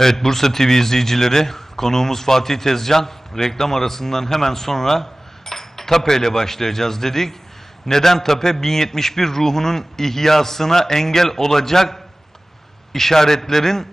Evet Bursa TV izleyicileri konuğumuz Fatih Tezcan. Reklam arasından hemen sonra TAPE ile başlayacağız dedik. Neden TAPE? 1071 ruhunun ihyasına engel olacak işaretlerin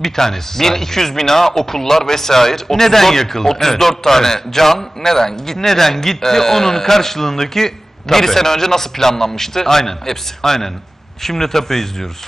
bir tanesi sadece. 1200 bina, okullar vesaire. 34, Neden yakıldı? 34 Evet, tane evet. can neden gitti? Neden gitti? Ee, Onun karşılığındaki TAPE. Bir sene önce nasıl planlanmıştı? Aynen. Hepsi. Aynen. Şimdi TAPE izliyoruz.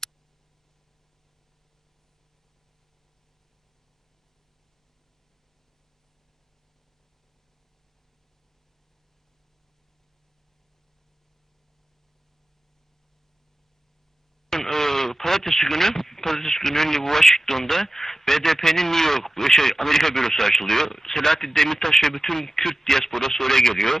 Ee, Pazartesi günü, Pazartesi günü New Washington'da BDP'nin New York, şey Amerika bürosu açılıyor. Selahattin Demirtaş ve bütün Kürt diasporası oraya geliyor.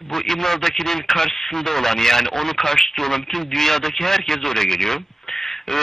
Bu İmralı'dakinin karşısında olan yani onun karşıtı olan bütün dünyadaki herkes oraya geliyor. Ee,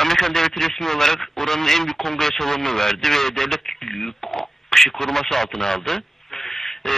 Amerikan devleti resmi olarak oranın en büyük kongre salonunu verdi ve devlet kışı koruması altına aldı. Ee,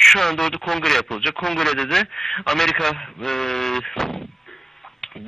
şu anda orada kongre yapılacak. Kongrede de Amerika e,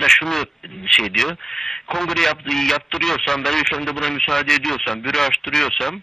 da şunu şey diyor. Kongre yaptığı yaptırıyorsam, ben ülkemde buna müsaade ediyorsam, büro açtırıyorsam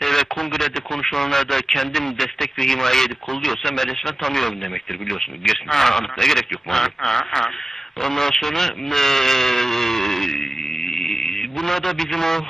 e, ve kongrede konuşulanlarda kendim destek ve himaye edip kolluyorsam ben resmen tanıyorum demektir biliyorsunuz. Gerisini Ha. anlatmaya gerek yok. malum. Ha, ha. Ondan sonra eee buna da bizim o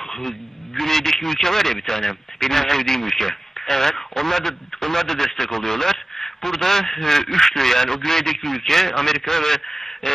güneydeki ülke var ya bir tane. Benim Evet. sevdiğim ülke. Evet. Onlar da onlar da destek oluyorlar. Burada e, üçlü yani o güneydeki ülke Amerika ve e,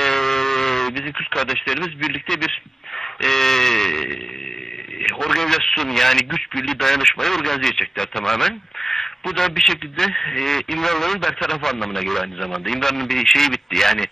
bizim Kürt kardeşlerimiz birlikte bir e, organizasyon yani güç birliği dayanışmayı organize edecekler tamamen. Bu da bir şekilde e, İmralı'nın bertarafı anlamına geliyor aynı zamanda. İmralı'nın bir şeyi bitti yani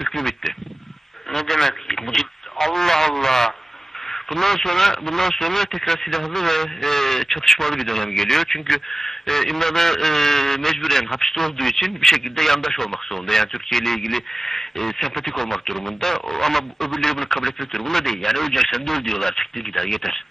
hükmü bitti. Ne demek? Allah Allah. Bundan sonra bundan sonra tekrar silahlı ve e, çatışmalı bir dönem geliyor. Çünkü e, İmralı e, mecburen hapiste olduğu için bir şekilde yandaş olmak zorunda. Yani Türkiye ile ilgili e, sempatik olmak durumunda. Ama öbürleri bunu kabul etmek durumunda değil. Yani öleceksen de öl diyorlar. Siktir gider yeter.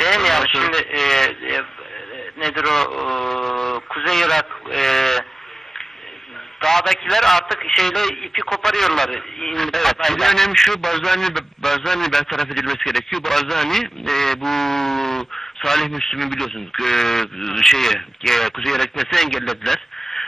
Şey mi yani sonra- şimdi e, e, nedir o e, Kuzey Irak e, dağdakiler artık şeyle ipi koparıyorlar. Evet, bir önemli şu Barzani, Barzani bertaraf edilmesi gerekiyor. Barzani e, bu Salih Müslüm'ün biliyorsunuz e, şeye e, Kuzey Irak engellediler.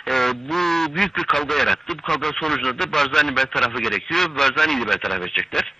E, bu büyük bir kavga yarattı. Bu kavga sonucunda da Barzani bertarafı gerekiyor. Barzani'yi de bertaraf edecekler.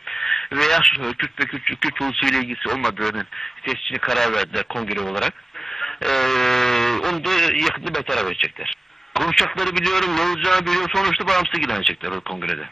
Veya Kürt ve Kürt, Kürt ulusuyla ilgisi olmadığının tescilini karar verdiler kongre olarak. E, onu da yakında bertaraf edecekler. Konuşacakları biliyorum, ne olacağını biliyorum. Sonuçta bağımsız ilerleyecekler o kongrede.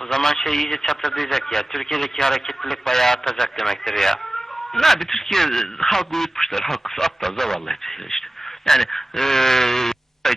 O zaman şey iyice çatırdayacak ya. Türkiye'deki hareketlilik bayağı artacak demektir ya. Ne abi Türkiye halk uyutmuşlar. Halk aptal zavallı hepsi işte. Yani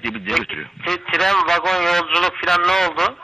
diye bir diye götürüyor. Tren, vagon, yolculuk falan ne oldu?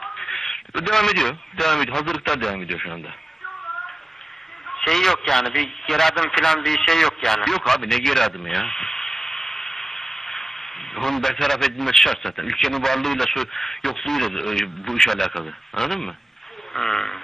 Devam ediyor. Devam ediyor. Hazırlıklar devam ediyor şu anda. Şey yok yani bir geri adım falan bir şey yok yani. Yok abi ne geri adımı ya. Onun bertaraf edilmesi şart zaten. Ülkenin varlığıyla su- yokluğuyla e, bu iş alakalı. Anladın mı? Hmm.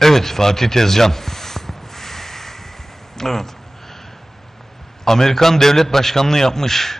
Evet Fatih Tezcan. Evet. Amerikan devlet başkanlığı yapmış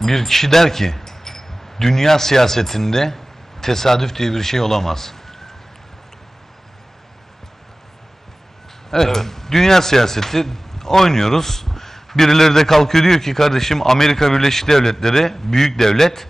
bir kişi der ki dünya siyasetinde tesadüf diye bir şey olamaz. Evet, Evet. dünya siyaseti oynuyoruz. Birileri de kalkıyor diyor ki kardeşim Amerika Birleşik Devletleri büyük devlet.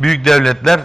Büyük devletler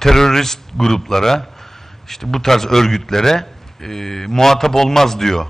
terörist gruplara işte bu tarz örgütlere e, muhatap olmaz diyor.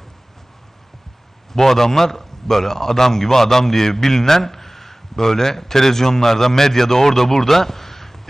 Bu adamlar böyle adam gibi adam diye bilinen böyle televizyonlarda, medyada, orada burada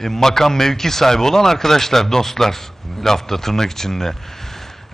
e, makam mevki sahibi olan arkadaşlar, dostlar lafta tırnak içinde.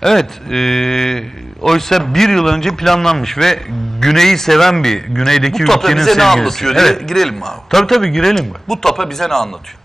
Evet, e, oysa bir yıl önce planlanmış ve güneyi seven bir, güneydeki Bu ülkenin bize ne sevgilisi. anlatıyor diye Evet, girelim mi abi? tabii tabii girelim. Bu tape bize ne anlatıyor?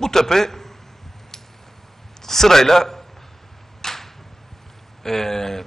Bu tepe sırayla eee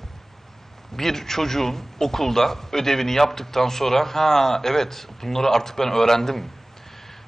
bir çocuğun okulda ödevini yaptıktan sonra ha evet bunları artık ben öğrendim.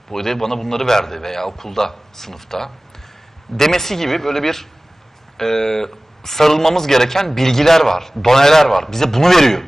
Bu ödev bana bunları verdi veya okulda, sınıfta demesi gibi böyle bir e, sarılmamız gereken bilgiler var, doneler var. Bize bunu veriyor.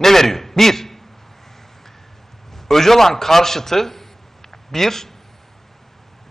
Ne veriyor? Bir, Öcalan karşıtı bir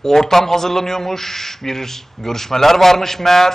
ortam hazırlanıyormuş, bir görüşmeler varmış meğer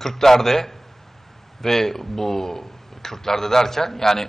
Kürtlerde ve bu Kürtlerde derken yani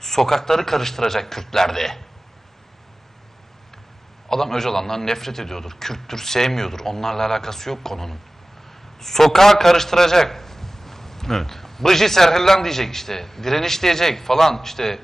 sokakları karıştıracak Kürtlerde. Adam Öcalan'dan nefret ediyordur. Kürttür, sevmiyordur. Onlarla alakası yok konunun. Sokağı karıştıracak. Evet. Bıcı Serhillan diyecek işte. Direniş diyecek falan işte.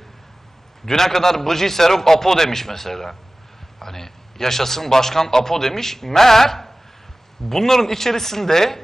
Düne kadar Bıcı Serok Apo demiş mesela. Hani yaşasın başkan Apo demiş. Meğer bunların içerisinde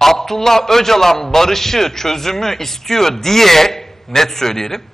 Abdullah Öcalan barışı, çözümü istiyor diye net söyleyelim.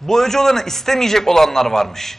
Bu Öcalan'ı istemeyecek olanlar varmış.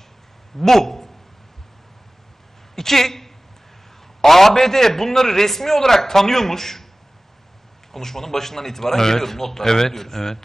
Bu. İki, ABD bunları resmi olarak tanıyormuş. Konuşmanın başından itibaren Evet. geliyorum notlara Evet. diyoruz. Evet.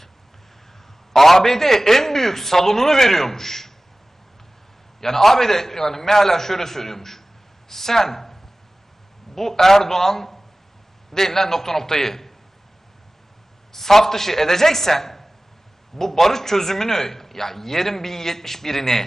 ABD en büyük salonunu veriyormuş. Yani ABD yani mealen şöyle söylüyormuş. Sen bu Erdoğan denilen nokta noktayı saf dışı edeceksen bu barış çözümünü ya yerin 1071'ini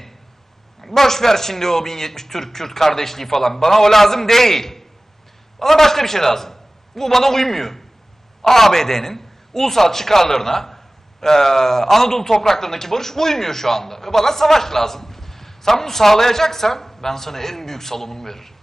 boş ver şimdi o 1070 Türk Kürt kardeşliği falan bana o lazım değil. Bana başka bir şey lazım. Bu bana uymuyor. ABD'nin ulusal çıkarlarına e, Anadolu topraklarındaki barış uymuyor şu anda. Ve bana savaş lazım. Sen bunu sağlayacaksan ben sana en büyük salonumu veririm.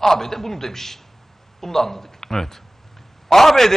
ABD bunu demiş. Bunu da anladık. Evet. ABD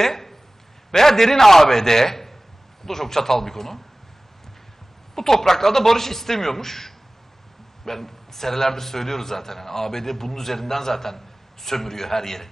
veya derin ABD bu da çok çatal bir konu. Bu topraklarda barış istemiyormuş. Ben senelerdir söylüyoruz zaten. Yani ABD bunun üzerinden zaten sömürüyor her yeri.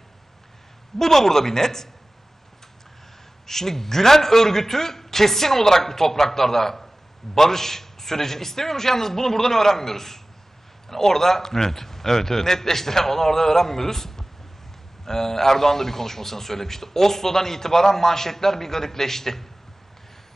Bu da burada bir net. Şimdi Gülen örgütü kesin olarak bu topraklarda barış sürecini istemiyormuş. Yalnız bunu buradan öğrenmiyoruz. Yani orada Evet. Evet. Evet. netleştiren onu orada öğrenmiyoruz. Ee, Erdoğan da bir konuşmasını söylemişti. Oslo'dan itibaren manşetler bir garipleşti.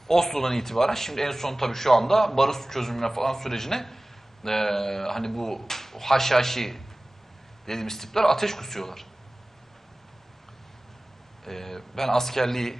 Oslo'dan itibaren şimdi en son tabii şu anda barış çözümüne falan sürecine ee, hani bu haşhaşi dediğimiz tipler ateş kusuyorlar. Ee, ben askerliği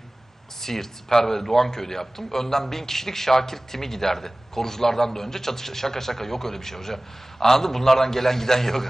Siirt, Perveri, Doğanköy'de yaptım. Önden bin kişilik Şakir timi giderdi. Koruculardan da önce. Çatış şaka şaka yok öyle bir şey hocam. Anladın? Bunlardan gelen giden yok.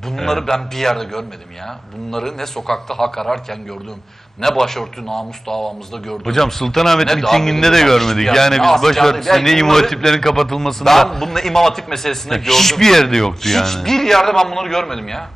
Bunları ben bir yerde görmedim ya. Bunları ne sokakta hak ararken gördüm. Ne başörtü namus davamızda gördüm. Hocam Sultanahmet Ne mitinginde de görmedik. ya, Yani ne biz askerlik, başörtüsü yani ne imam hatiplerin kapatılmasında ben bunu İmam Hatip meselesinde gördüm. hiçbir yerde yoktu yani. Hiçbir yerde ben bunları görmedim ya.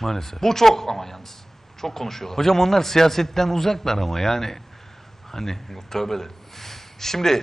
Maalesef. Bu çok ama yalnız. Çok konuşuyorlar. Hocam onlar siyasetten uzaklar ama yani hani Tövbe de. Şimdi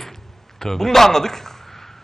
tövbe. bunu da anladık.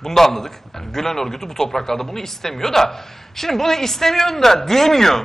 Bunu da anladık. Yani Gülen örgütü bu topraklarda bunu istemiyor da. Şimdi bunu istemiyor da diyemiyor.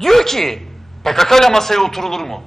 Diyor ki PKK ile masaya oturulur mu?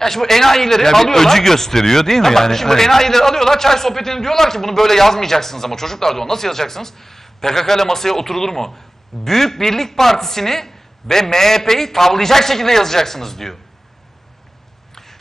Ya şimdi bu enayileri ya alıyorlar. öcü gösteriyor değil mi? Bak, yani şimdi bu hani- enayileri alıyorlar çay sohbetini diyorlar ki bunu böyle yazmayacaksınız ama çocuklar diyor nasıl yazacaksınız? PKK ile masaya oturulur mu? Büyük Birlik Partisi'ni ve MHP'yi tavlayacak şekilde yazacaksınız diyor.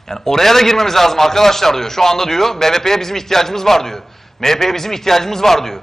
Yani oraya da girmemiz lazım arkadaşlar diyor. Şu anda diyor BVP'ye bizim ihtiyacımız var diyor. MHP'ye bizim ihtiyacımız var diyor.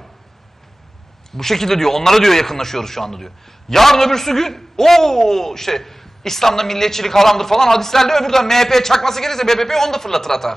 Bu şekilde diyor. Onlara diyor yakınlaşıyoruz şu anda diyor. Yarın öbürsü gün o işte İslam'da milliyetçilik haramdır falan hadislerle öbürden MHP'ye çakması gelirse BBP onu da fırlatır atar.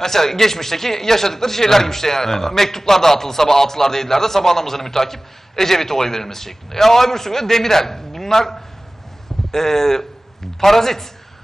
Mesela geçmişteki yaşadıkları şeyler gibi işte yani. aynen. Mektuplar dağıtıldı sabah 6'larda 7'lerde sabah namazını mütakip Ecevit'e oy verilmesi şeklinde. Ya öbürsü gün Demirel. Bunlar e, parazit,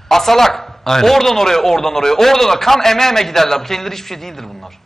asalak. Aynen. Oradan oraya, oradan oraya, oradan oraya. Kan eme eme giderler. Kendileri hiçbir şey değildir bunlar.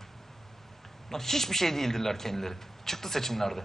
Bunlar hiçbir şey değildirler kendileri. Çıktı seçimlerde.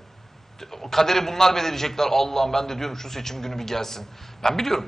Kaderi bunlar belirleyecekler. Allah'ım ben de diyorum şu seçim günü bir gelsin. Ben biliyorum.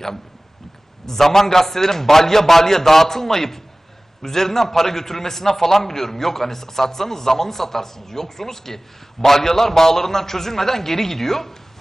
Ya zaman gazetelerin balya balya dağıtılmayıp üzerinden para götürülmesinden falan biliyorum. Yok hani satsanız zamanı satarsınız. Yoksunuz ki balyalar bağlarından çözülmeden geri gidiyor.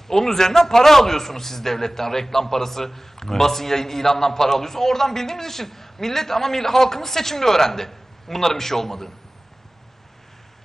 Onun üzerinden para alıyorsunuz siz devletten. Reklam parası, Evet. basın yayın ilandan para alıyorsunuz. Oradan bildiğimiz için millet ama mill- halkımız seçimde öğrendi. Bunların bir şey olmadığını.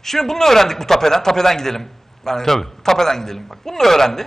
Şimdi bunu öğrendik bu tapeden. Tapeden gidelim. Yani Tabii. Tapeden gidelim. Bak bunu öğrendi.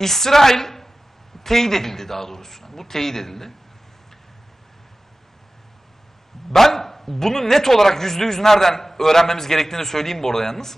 İsrail teyit edildi daha doğrusu. Bu teyit edildi. Ben bunu net olarak yüzde yüz nereden öğrenmemiz gerektiğini söyleyeyim bu arada yalnız.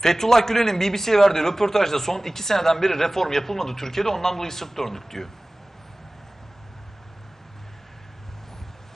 Fethullah Gülen'in BBC'ye verdiği röportajda son iki seneden beri reform yapılmadı Türkiye'de ondan dolayı sırt döndük diyor.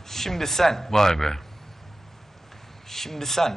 Şimdi sen, Vay be. Şimdi sen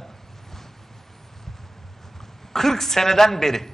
40 seneden beri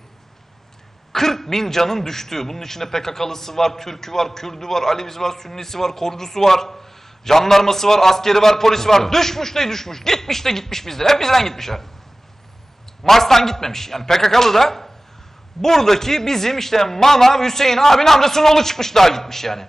40 bin canın düştüğü, bunun içinde PKK'lısı var, Türk'ü var, Kürdü var, Alevisi var, Sünnisi var, korucusu var, jandarması var, askeri var, polisi var. Düşmüş de düşmüş, gitmiş de gitmiş bizden. Hep bizden gitmiş ha. Mars'tan gitmemiş. Yani PKK'lı da buradaki bizim işte Manav Hüseyin abinin amcasının oğlu çıkmış daha gitmiş yani.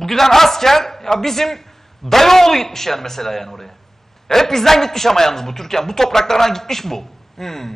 Bu giden asker ya bizim dayıoğlu gitmiş yani mesela yani oraya. Hep bizden gitmiş ama yalnız bu Türkiye. Bu topraklardan gitmiş bu. Hmm.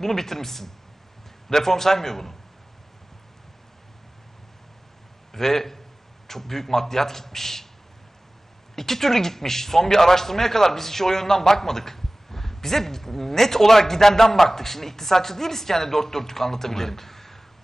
Bunu bitirmişsin. Reform saymıyor bunu. Ve çok büyük maddiyat gitmiş. İki türlü gitmiş. Son bir araştırmaya kadar biz hiç o yönden bakmadık. Bize net olarak gidenden baktık. Şimdi iktisatçı değiliz ki yani dört dörtlük anlatabilelim.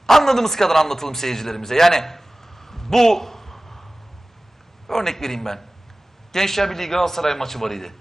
Anladığımız kadar anlatalım seyircilerimize. Yani bu örnek vereyim ben. Gençler Birliği Galatasaray maçı var idi.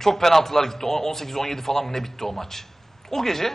Çok penaltılar gitti. 18-17 falan mı ne bitti o maç. O gece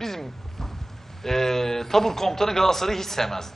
bizim eee tabur komutanı Galatasaray'ı hiç sevmezdi.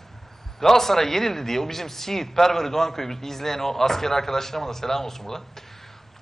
Galatasaray yenildi diye o bizim Siirt, Perveri, Doğanköy'ü izleyen o asker arkadaşlarıma da selam olsun burada.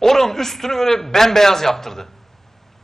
Oranın üstünü böyle bembeyaz yaptırdı.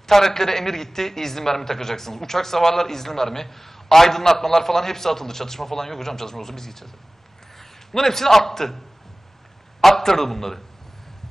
Taretlere emir gitti, izli mermi takacaksınız. Uçak savarlar, izli mermi. Aydınlatmalar falan hepsi atıldı. Çatışma falan yok hocam, çatışma olsa biz gideceğiz. Bunların hepsini attı. Attırdı bunları.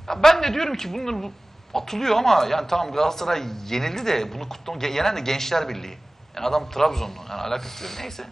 Ya ben de diyorum ki bunlar bu atılıyor ama yani tamam Galatasaray yenildi de bunu kutlama yenen de Gençler Birliği. Yani adam Trabzonlu. Yani alakası yok. Neyse. Ha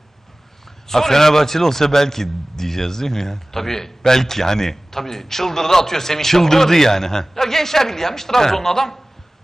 Sonra Fenerbahçeli olsa belki diyeceğiz değil mi ya? tabii Belki hani tabii çıldırdı atıyor sevinçten. çıldırdı Olabilir. yani ha. Ya Gençler Birliği yenmiş Trabzonlu adam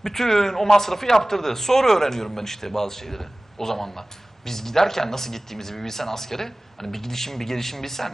bütün o masrafı yaptırdı. Sonra öğreniyorum ben işte bazı şeyleri o zamanlar. Biz giderken nasıl gittiğimizi bir bilsen askere. Hani bir gidişim bir gelişim bilsen.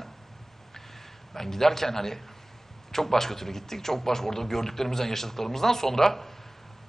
Ben giderken hani çok başka türlü gittik. Çok baş orada gördüklerimizden yaşadıklarımızdan sonra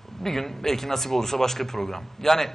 bir gün belki nasip olursa başka bir program. Yani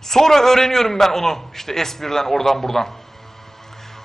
sonra öğreniyorum ben onu işte S1'den oradan buradan.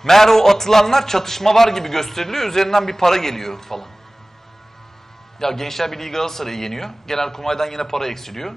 Meğer o atılanlar çatışma var gibi gösteriliyor. Üzerinden bir para geliyor falan. Ya Gençler Birliği Galatasaray'ı yeniyor. Genelkurmay'dan yine para eksiliyor.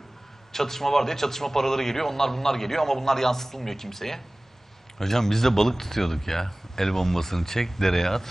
Çatışma var diye çatışma paraları geliyor. Onlar bunlar geliyor ama bunlar yansıtılmıyor kimseye. Hocam biz de balık tutuyorduk ya. El bombasını çek dereye at.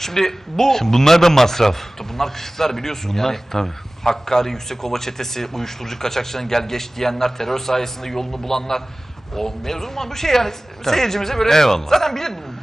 Şimdi bu Şimdi bunlar da masraf. bunlar kışıklar biliyorsun Bunlar yani. tabii. Hakkari Yüksekova çetesi, uyuşturucu kaçakçının gel geç diyenler, terör sayesinde yolunu bulanlar. O mevzu mu? Bu şey yani Tabii. seyircimize böyle Eyvallah. zaten bilir bunu.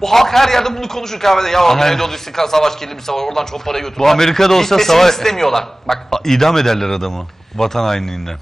Bu halk her yerde bunu konuşur kahvede. Ya Aynen. Güneydoğu İstiklal Savaş kirli bir savaş oradan çok para götürürler. Bu Amerika'da olsa savaş- istemiyorlar. Bak İdam ederler adamı. Vatan hainliğinden.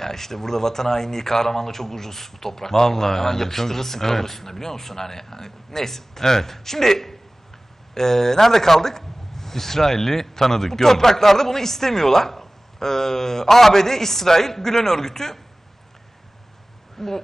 Ya işte burada vatan hainliği, kahramanlığı çok ucuz bu toprak. Vallahi Hemen yani yapıştırırsın çok- kalır evet. üstünde biliyor musun? Hani, hani neyse. Evet. Şimdi e, nerede kaldık? İsrail'i tanıdık, Bu gördük. topraklarda bunu istemiyorlar. E, ABD, İsrail, Gülen örgütü bu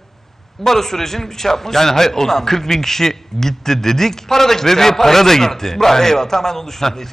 baro sürecini bir şey yapmış. Yani hayır Bunu o anladım. 40 bin kişi gitti dedik. Para da gitti. Ve ya, bir para, da gitti. Bravo Yani eyvallah tamam ben onu düşündüm.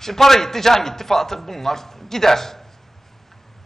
Şimdi para gitti, can gitti falan. Tabii bunlar gider.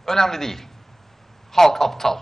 Önemli değil. Halk aptal.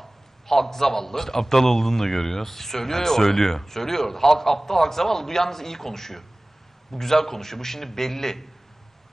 Halk zavallı. aptal olduğunu da görüyoruz. Söylüyor Yani ya orada. Söylüyor. Söylüyor orada. Halk aptal, halk zavallı. Bu yalnız iyi konuşuyor. Bu güzel konuşuyor. Bu şimdi belli.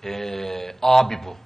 Ee, abi bu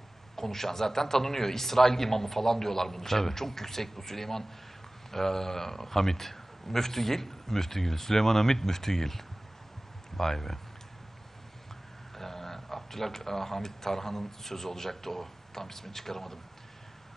konuşan. Zaten tanınıyor. İsrail imamı falan diyorlar bunu. Tabii. çok yüksek bu Süleyman e, Hamit. Müftügil. Müftügil. Süleyman Hamit Müftügil. Vay be. E, Abdülhak e, Hamit Tarhan'ın sözü olacaktı o. Tam ismini çıkaramadım.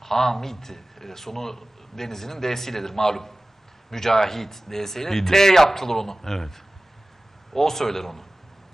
Hamid. e, sonu denizinin D'siyledir malum. Mücahit D'siyle. T yaptılar onu. Evet. O söyler onu.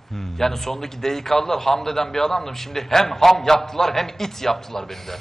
Hmm. Yani sondaki D'yi kaldılar. Hamd eden bir adamdım. Şimdi hem ham yaptılar hem it yaptılar beni de.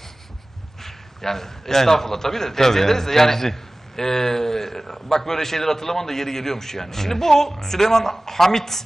Yani estağfurullah tabii de tenzih ederiz de. yani, Yani, tenzih. eee, bak böyle şeyler hatırlaman da yeri geliyormuş yani. Şimdi bu Süleyman Hamit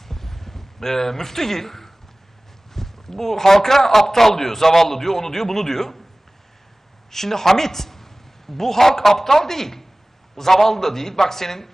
eee Müftügil bu halka aptal diyor, zavallı diyor, onu diyor, bunu diyor. Şimdi Hamit bu halk aptal değil. Zavallı da değil. Bak senin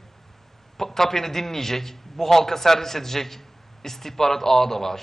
tapeni dinleyecek, bu halka servis edecek istihbarat ağı da var.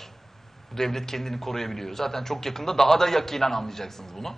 Bu devlet kendini koruyabiliyor. Zaten çok yakında daha da yakinen anlayacaksınız bunu.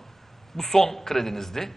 Bu son kredinizdi.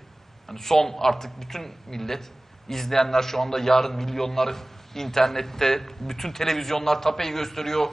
Hani son artık bütün millet İzleyenler şu anda yarın milyonlar internette, bütün televizyonlar Tape'yi gösteriyor.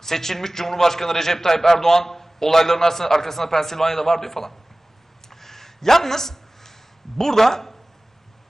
Seçilmiş Cumhurbaşkanı Recep Tayyip Erdoğan olayların arkasında Pensilvanya'da var diyor falan. Yalnız burada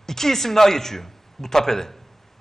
iki isim daha geçiyor bu tapede.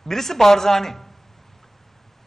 Birisi Barzani.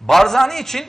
Barzani için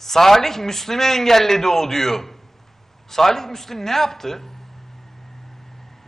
Salih Müslim'i engelledi o diyor. Salih Müslim ne yaptı?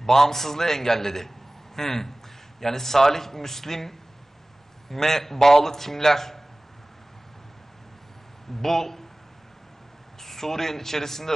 Bağımsızlığı engelledi. Hmm. Yani Salih Müslim'e bağlı timler bu Suriye'nin içerisinde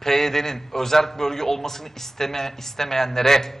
PYD'nin özel bölge olmasını isteme, istemeyenlere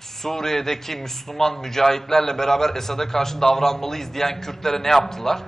Suriye'deki Müslüman mücahitlerle beraber Esad'a karşı davranmalıyız diyen Kürtlere ne yaptılar?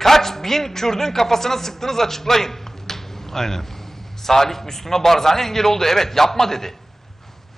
Kaç bin Kürdün kafasına sıktınız açıklayın. Aynen. Salih Müslüme Barzani engel oldu. Evet yapma dedi.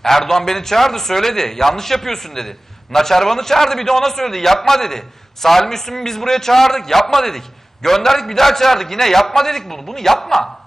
Erdoğan beni çağırdı söyledi. Yanlış yapıyorsun dedi. Naçarvan'ı çağırdı bir de ona söyledi. Yapma dedi. Salih Müslüm'ü biz buraya çağırdık. Yapma dedik. Gönderdik bir daha çağırdık. Yine yapma dedik bunu. Bunu yapma.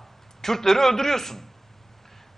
Kürtleri öldürüyorsun.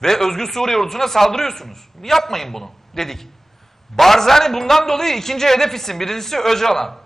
Ve Özgür Suriye ordusuna saldırıyorsunuz. Yapmayın bunu dedik. Barzani bundan dolayı ikinci hedef isim. Birincisi Öcalan.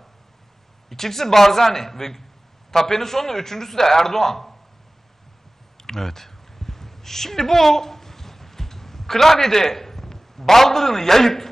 İkincisi Barzani. Ve tapenin sonunda üçüncüsü de Erdoğan. Evet. Şimdi bu klavyede baldırını yayıp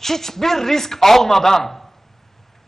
hiçbir risk almadan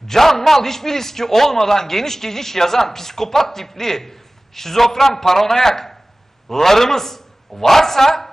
can mal hiçbir riski olmadan geniş geniş yazan psikopat tipli şizofren paranoyaklarımız varsa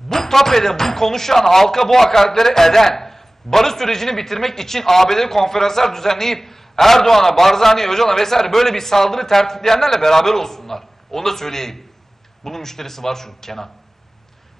bu tapede bu konuşan halka bu hakaretleri eden barış sürecini bitirmek için ABD konferanslar düzenleyip Erdoğan'a, Barzani'ye, Öcalan'a vesaire böyle bir saldırı tertipleyenlerle beraber olsunlar. Onu da söyleyeyim. Bunun müşterisi var şunun Kenan.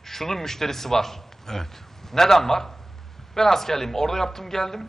Şunun müşterisi var. Evet. Neden var? Ben askerliğimi orada yaptım geldim.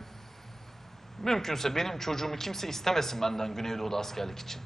Mümkünse benim çocuğumu kimse istemesin benden Güneydoğu'da askerlik için.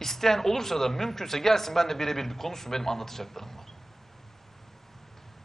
İsteyen olursa da mümkünse gelsin benimle birebir bir konuşsun benim anlatacaklarım var.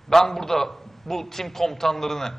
Ben burada bu tim komutanlarını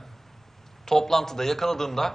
toplantıda yakaladığımda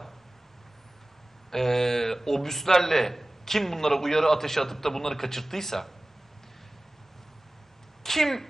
eee obüslerle kim bunlara uyarı ateşi atıp da bunları kaçırttıysa kim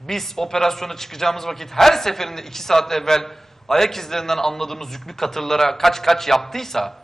biz operasyona çıkacağımız vakit her seferinde iki saat evvel ayak izlerinden anladığımız yüklü katırlara kaç kaç yaptıysa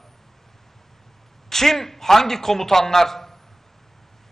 kim hangi komutanlar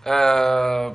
eee,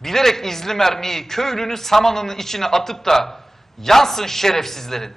bilerek izli mermiyi köylünün samanının içine atıp da yansın şerefsizlerin.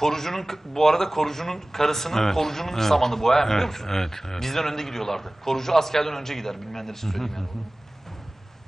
Korucunun bu arada korucunun karısının Evet, korucunun evet, samanı bu ha biliyor evet, musun? evet, evet. Bizden önde gidiyorlardı. Korucu askerden önce gider bilmeyenler için söyleyeyim yani. onu.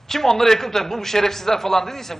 Kim onlara yakıp da bu şerefsizler falan dediyse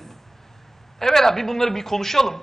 evvela bir bunları bir konuşalım.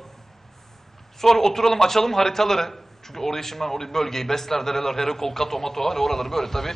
Sonra oturalım açalım haritaları. Çünkü orada şimdi ben orada bölgeyi besler dereler Herakol Kato Mato hani oraları böyle tabii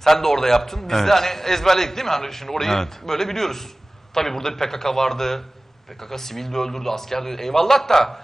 sen de orada yaptın. Biz Evet. de hani ezberledik değil mi? Hani şimdi orayı Evet. böyle biliyoruz. Tabii burada bir PKK vardı. PKK sivil de öldürdü, asker de. Eyvallah da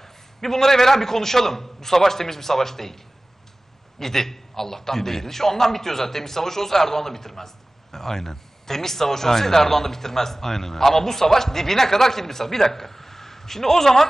bir bunları evvela bir konuşalım. Bu savaş temiz bir savaş değil. İdi. Allah'tan İdi. değildi. Şu ondan bitiyor zaten. Temiz savaş olsa Erdoğan da bitirmezdi. Aynen. Temiz savaş olsaydı Aynen. Erdoğan da bitirmezdi. Aynen öyle. Ama bu savaş dibine kadar kilitli bir savaş. Bir dakika. Şimdi o zaman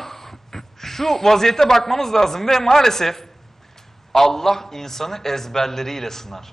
şu vaziyete bakmamız lazım ve maalesef Allah insanı ezberleriyle sınar.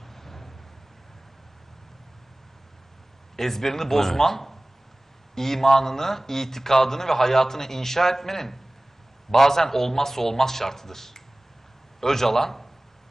Ezberini bozman, imanını, itikadını ve hayatını inşa etmenin bazen olmazsa olmaz şartıdır. Öcalan,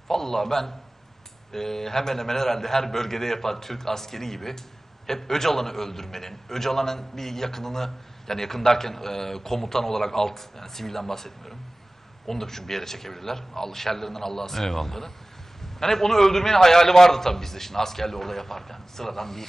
vallahi ben e, hemen hemen herhalde her bölgede yapan Türk askeri gibi hep Öcalan'ı öldürmenin, Öcalan'ın bir yakınını yani yakın derken e, komutan olarak alt yani sivilden bahsetmiyorum. Onu da çünkü bir yere çekebilirler. Allah şerlerinden Allah'a. Eyvallah. Yani hep onu öldürmenin hayali vardı tabii bizde şimdi askerliği orada yaparken. Sıradan bir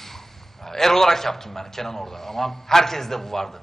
er olarak yaptım ben Kenan orada ama herkes de bu vardı.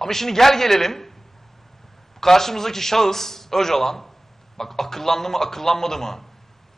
Ama şimdi gel gelelim karşımızdaki şahıs Öcalan bak akıllandı mı akıllanmadı mı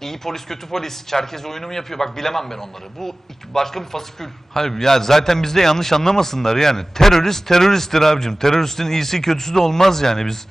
iyi polis kötü polis Çerkez oyunu mu yapıyor bak bilemem ben onları. Bu başka bir fasikül. Hayır ya zaten bizde yanlış anlamasınlar yani. Terörist teröristtir abicim. Teröristin iyisi kötüsü de olmaz yani biz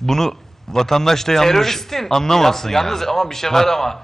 bunu vatandaş da yanlış Teröristin anlamasın yalnız, yani. yalnız ama bir şey var Ha. ama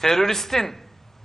teröristin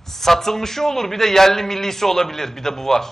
satılmışı olur bir de yerli millisi olabilir bir de bu var.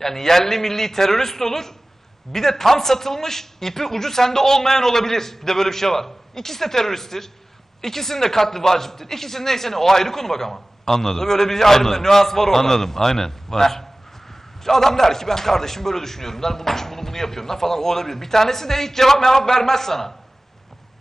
Yani yerli milli terörist olur bir de tam satılmış ipi ucu sende olmayan olabilir. Bir de böyle bir şey var. İkisi de teröristtir. İkisinin de katli vaciptir. İkisinin neyse ne o ayrı konu bak ama. Anladım. Böyle bir ayrım Anladım. nüans var orada. Anladım aynen var. Heh. İşte adam der ki ben kardeşim böyle düşünüyorum der. Bunun için bunu bunu yapıyorum da falan o olabilir. Bir tanesi de hiç cevap cevap vermez sana.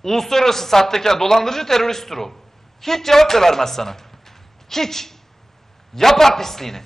Uluslararası sahtekar, dolandırıcı teröristtir o. Hiç cevap da vermez sana. Hiç. Yapar pisliğini.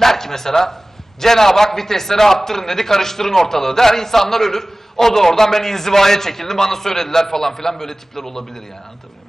Der ki mesela Cenab-ı Hak vitesleri attırın dedi karıştırın ortalığı der insanlar ölür. O da oradan ben inzivaya çekildim bana söylediler falan filan böyle tipler olabilir yani anlatabiliyor?